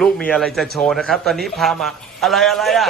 ลูกมีอะไรจะโชว์นะครับ ตอนนี้พามาอะไรอะไรอะ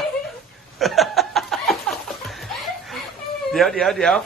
เดี๋ยวเดี๋ยวเดี๋ยว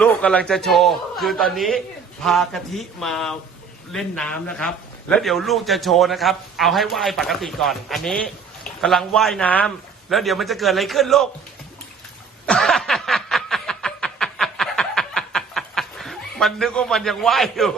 ลูกกำลังจะโชว์ คือตอนนี้พากะทิมาเล่นน้ำนะครับ แล้วเดี๋ยวลูกจะโชว์นะครับ เอาให้ว่ายปกติก่อน อันนี้กำลังว่ายน้ำแล้วเดี๋ยวมันจะเกิดอะไรขึ้นลูก มันนึกว่ามันยังว่ายอยู่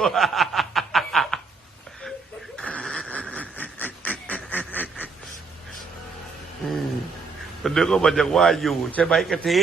มันนึกว่ามันยังว่าอยู่ใช่ไหมกะทิ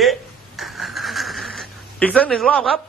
อีกสักหนึ่งรอบครับ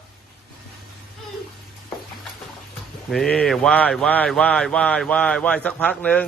นี่ว่ายว่ายว่ายว่ายว่ายว่ายสักพักหนึ่ง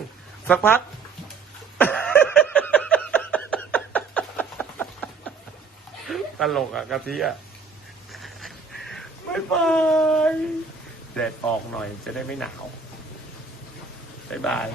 สักพัก ตลกอะกะทิอะบายบายแดดออกหน่อยจะได้ไม่หนาวบายบาย